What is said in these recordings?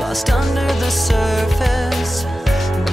lost under the surface.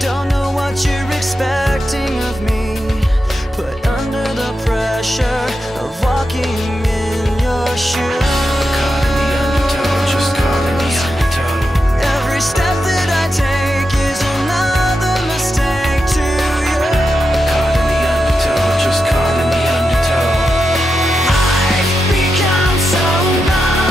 Don't know what you're.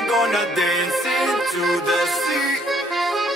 gonna dance into the sea.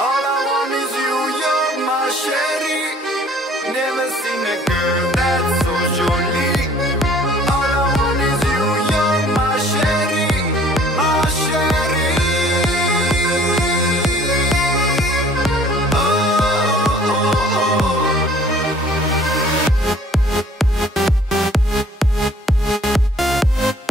All I want is you, you're my sherry. Never seen a girl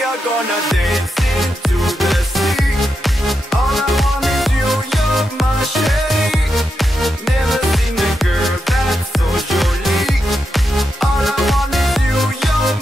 We are gonna dance into the sea. All I want is you, you're Never seen a girl that's so jolie All I want is you, you're